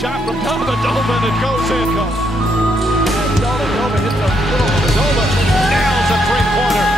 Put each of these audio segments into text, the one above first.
shot from Dellavedova, and it goes in. And Dellavedova hits a little Dellavedova nails a three-pointer.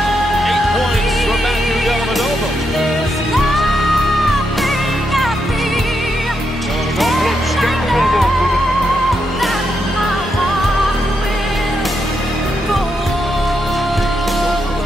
Eight points from Matthew Dellavedova.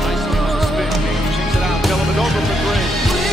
Nice music spin. James shakes it out. Dellavedova for three.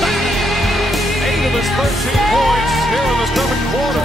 Bang! Eight of his 13 points here in the seventh quarter.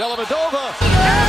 Dellavedova.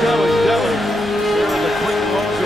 Delly, here in the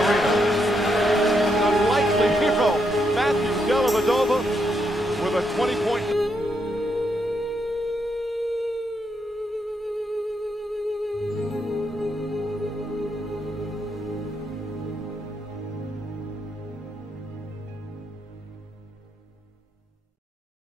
Arena. Unlikely hero, Matthew Dellavedova with a 20-point...